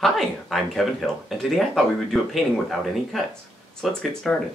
Hi, I'm Kevin Hill, and today I thought we would do a painting without any cuts. So let's get started.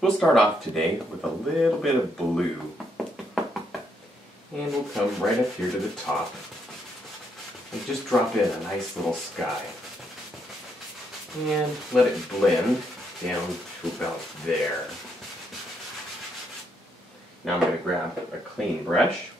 We'll start off today with a little bit of blue. And we'll come right up here to the top and just drop in a nice little sky. And let it blend down to about there. Now I'm going to grab a clean brush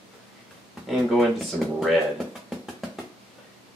and go into some red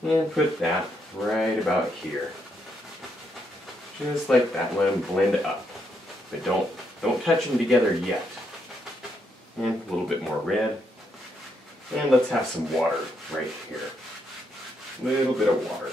and put that right about here. Just like that, let them blend up. But don't, don't touch them together yet. And a little bit more red. And let's have some water right here. A little bit of water.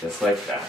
Just like that.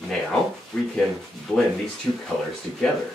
Now, we can blend these two colors together.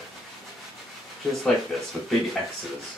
Just like this, with big X's.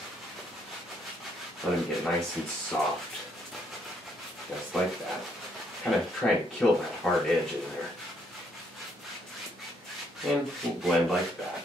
Let them get nice and soft. Just like that. Kind of trying to kill that hard edge in there. And we'll blend like that.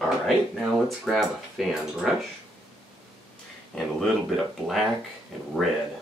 Alright, now let's grab a fan brush and a little bit of black and red.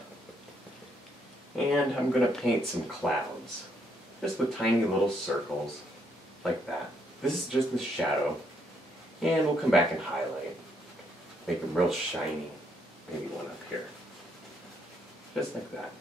And I'm going to paint some clouds, just with tiny little circles, like that. This is just the shadow, and we'll come back and highlight. Make them real shiny. Maybe one up here. Just like that.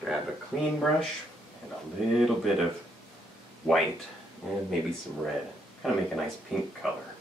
Grab a clean brush and a little bit of white and maybe some red. Kind of make a nice pink color.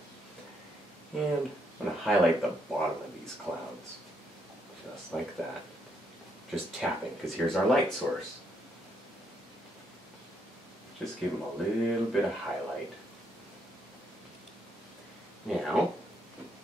And I'm going to highlight the bottom of these clouds. Just like that. Just tapping, because here's our light source. Just give them a little bit of highlight. Now,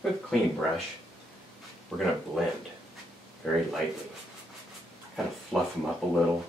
with clean brush, we're going to blend very lightly. Kind of fluff them up a little.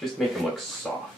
Just make them look soft.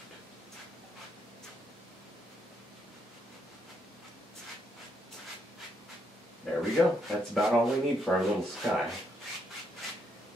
There we go. That's about all we need for our little sky.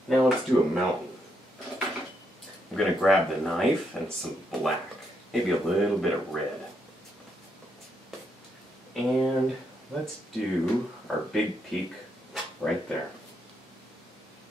Now let's do a mountain. I'm going to grab the knife and some black, maybe a little bit of red. And let's do our big peak right there.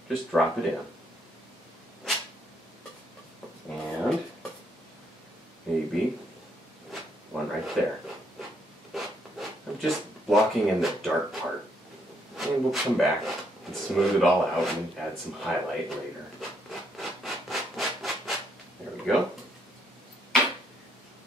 Just drop it in. And maybe one right there. I'm just blocking in the dark part. And we'll come back and smooth it all out and add some highlight later. There we go.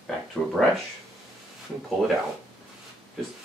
Back to a brush and pull it out.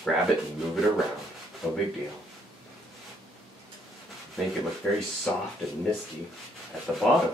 Grab it and move it around. No big deal. Make it look very soft and misty at the bottom.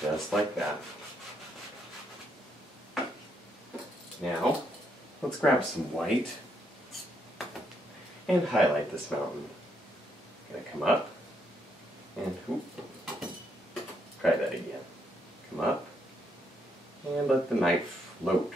Just like that. Now, let's grab some white and highlight this mountain. Gonna come up and whoop, try that again. Come up and let the knife float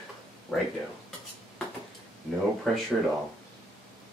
right down. No pressure at all.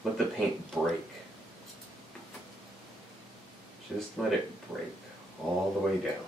Let the paint break. Just let it break all the way down.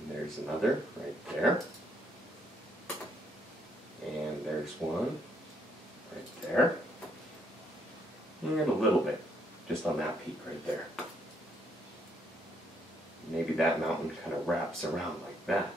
And there's another right there. And there's one right there. And a little bit, just on that peak right there. Maybe that mountain kind of wraps around like that.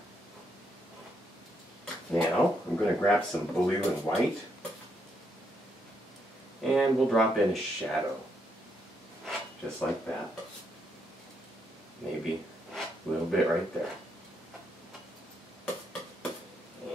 Now, I'm going to grab some blue and white, and we'll drop in a shadow, just like that. Maybe a little bit right there.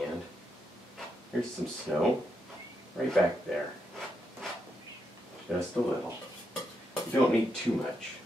And here's some snow right back there. Just a little. You don't need too much.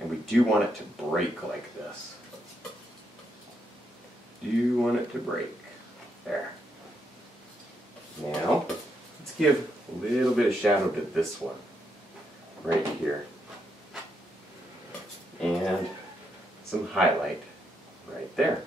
And we do want it to break like this. Do you want it to break? There. Now, let's give a little bit of shadow to this one. Right here. And some highlight right there.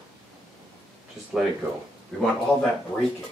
Just let it go. We want all that breaking.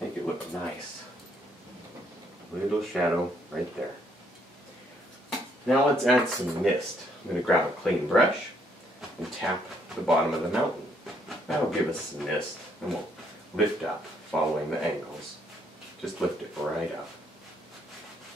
Make it look nice. Little shadow right there. Now let's add some mist. I'm going to grab a clean brush and tap the bottom of the mountain. That'll give us some mist. And we'll, lift up following the angles. Just lift it right up.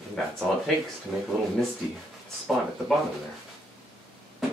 And that's all it takes to make a little misty spot at the bottom there.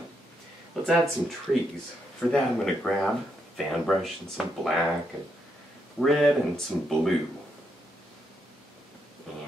Let's add some trees. For that I'm going to grab fan brush and some black and red and some blue.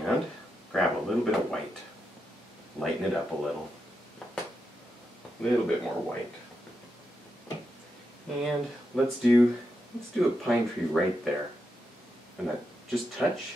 And grab a little bit of white. Lighten it up a little. A little bit more white. And let's do let's do a pine tree right there. And I just touch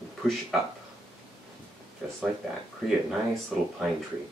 and push up. Just like that. Create a nice little pine tree.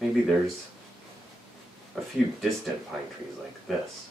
Maybe there's a few distant pine trees like this.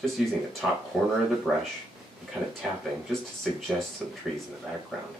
Just using the top corner of the brush and kind of tapping just to suggest some trees in the background.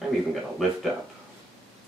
I'm even going to lift up,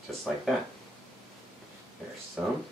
just like that. There's some.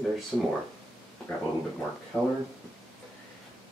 There's some more. Grab a little bit more color.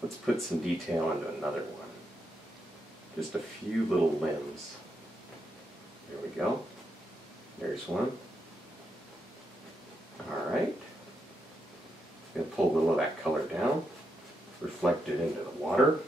Let's put some detail into another one. Just a few little limbs. There we go. There's one. Alright. To pull a little of that color down, reflect it into the water.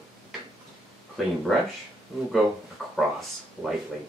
Clean brush, we'll go across lightly.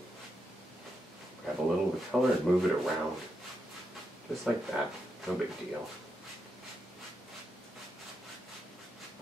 Grab a little of the color and move it around. Just like that. No big deal.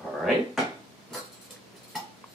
Alright.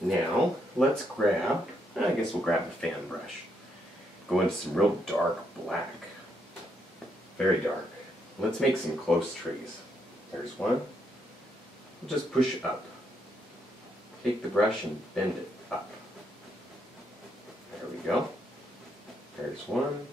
Now, let's grab, I guess we'll grab a fan brush. Go into some real dark black. Very dark. Let's make some close trees. There's one. We'll just push up. Take the brush and bend it up. There we go. There's one.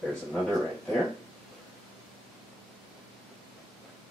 There's another right there.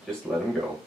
Just let them go.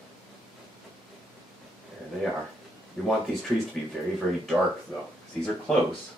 There they are. You want these trees to be very, very dark though, these are close.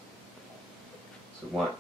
So we want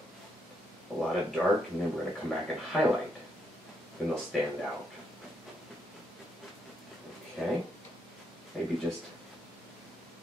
a lot of dark, and then we're going to come back and highlight. Then they'll stand out. Okay. Maybe just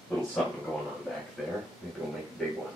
a little something going on back there. Maybe we'll make a big one.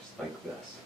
Just like this.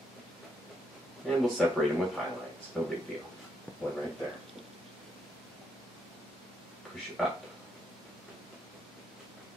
And we'll separate them with highlights. No big deal. One right there. Push up.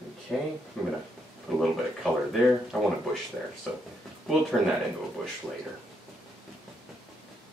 Okay, I'm going to put a little bit of color there. I want a bush there, so we'll turn that into a bush later.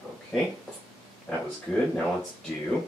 Okay, that was good. Now let's do,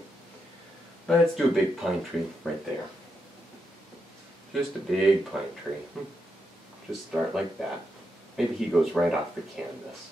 let's do a big pine tree right there. Just a big pine tree. Hmm. Just start like that. Maybe he goes right off the canvas.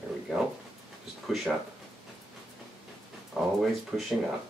There we go. Just push up. Always pushing up.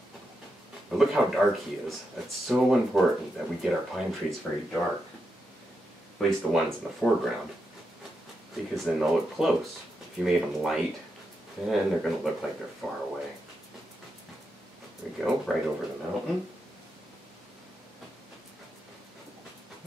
But look how dark he is. It's so important that we get our pine trees very dark. At least the ones in the foreground. Because then they'll look close. If you made them light, then they're going to look like they're far away. There we go, right over the mountain.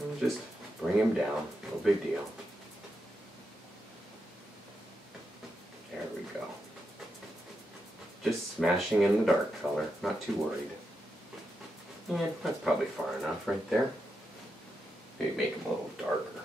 And just bring them down, no big deal. There we go. Just smashing in the dark color, not too worried. Yeah, that's probably far enough right there. Maybe make them a little darker.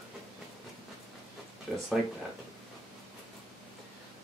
Just like that.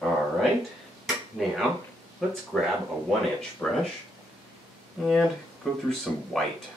Alright, now let's grab a one inch brush and go through some white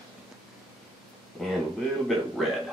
and a little bit of red.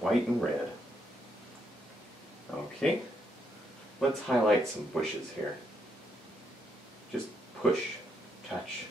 White and red. Okay, let's highlight some bushes here. Just push, touch,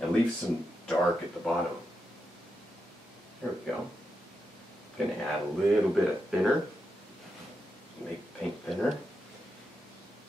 and leave some dark at the bottom. There we go. Gonna add a little bit of thinner. Make the paint thinner.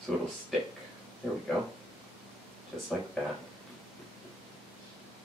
So it'll stick. There we go. Just like that.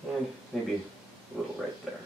And maybe a little right there.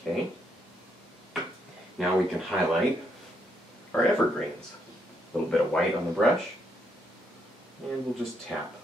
Okay. Now we can highlight our evergreens. A little bit of white on the brush. And we'll just tap.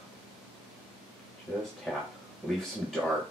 Just tap leave some dark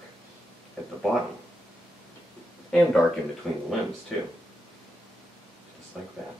at the bottom. And dark in between the limbs too. Just like that.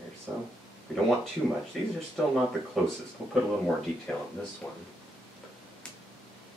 There's some. We don't want too much. These are still not the closest. We'll put a little more detail in this one.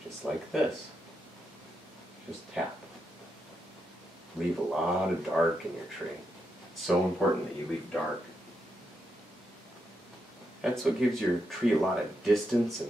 Just like this. Just tap. Leave a lot of dark in your tree. It's so important that you leave dark. That's what gives your tree a lot of distance and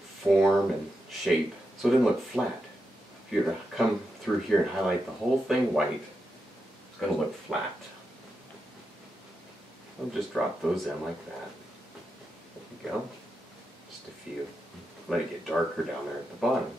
form and shape, so it didn't look flat. if you were to come through here and highlight the whole thing white, it's going to look flat. I'll just drop those in like that. There we go. Just a few. Let it get darker down there at the bottom.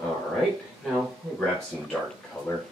Alright, now we'll grab some dark color.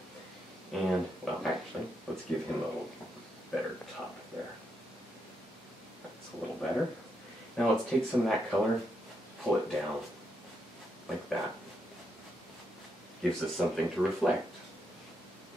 And, well, actually, let's give him a little better top there. That's a little better. Now let's take some of that color, pull it down, like that. Gives us something to reflect,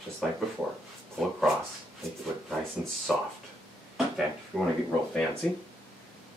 just like before. Pull across, make it look nice and soft. In fact, if you want to get real fancy,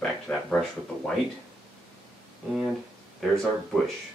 back to that brush with the white, and there's our bush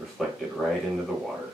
reflected right into the water.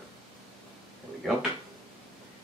There we go.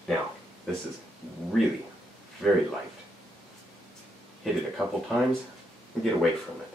Now, this is really very light. Hit it a couple times and get away from it.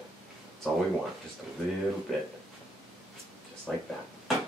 All we want, just a little bit. Just like that.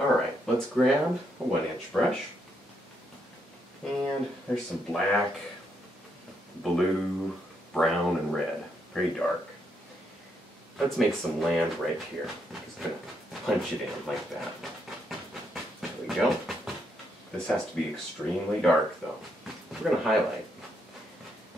Alright, let's grab a one inch brush. And there's some black, blue, brown, and red. Very dark. Let's make some land right here. I'm just going to punch it in like that. There we go. This has to be extremely dark though. We're going to highlight.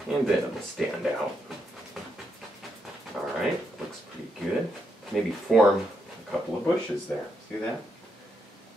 And then it'll stand out. Alright, looks pretty good. Maybe form a couple of bushes there. See that?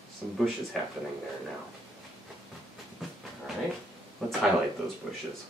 Some bushes happening there now. Alright, let's highlight those bushes.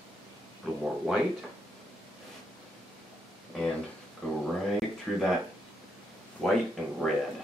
A little more white. And go right through that white and red.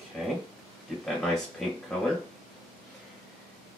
Okay, get that nice pink color.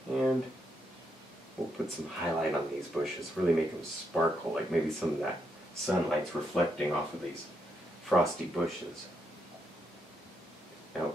And we'll put some highlight on these bushes, really make them sparkle, like maybe some of that sunlight's reflecting off of these frosty bushes. Now,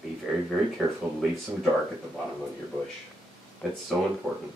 be very, very careful to leave some dark at the bottom of your bush. That's so important.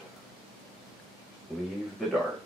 Leave the dark.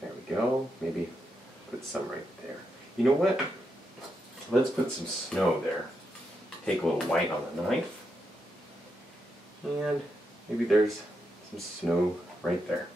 There we go. Maybe put some right there. You know what? Let's put some snow there. Take a little white on the knife. And maybe there's some snow right there.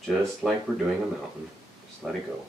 Just like we're doing a mountain. Just let it go.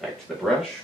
Back to the brush.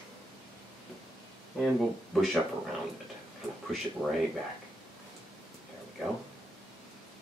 And we'll bush up around it. And push it right back. There we go.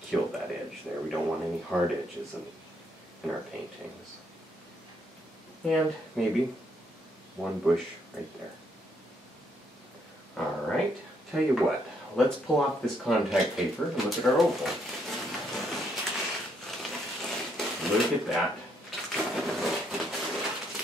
Kill that edge there. We don't want any hard edges in, in our paintings. And maybe one bush right there. Alright, tell you what, let's pull off this contact paper and look at our oval. Look at that.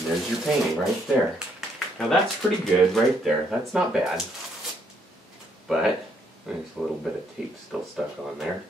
There's your painting right there. Now that's pretty good right there. That's not bad. But there's a little bit of tape still stuck on there.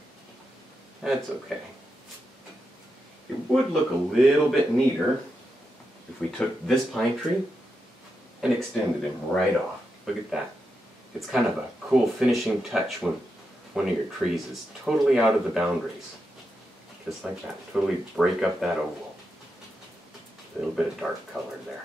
That's okay. It would look a little bit neater if we took this pine tree and extended him right off. Look at that. It's kind of a cool finishing touch when one of your trees is totally out of the boundaries. Just like that. Totally break up that oval. A little bit of dark color there.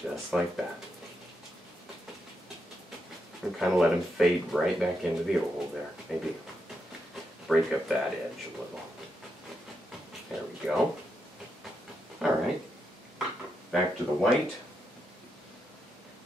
Just like that. And kind of let them fade right back into the oval there. Maybe break up that edge a little. There we go. Alright. Back to the white.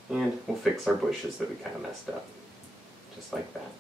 And we'll fix our bushes that we kind of messed up. Just like that.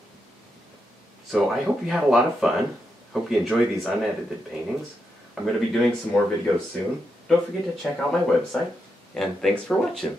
So I hope you had a lot of fun. Hope you enjoy these unedited paintings. I'm going to be doing some more videos soon. Don't forget to check out my website. And thanks for watching.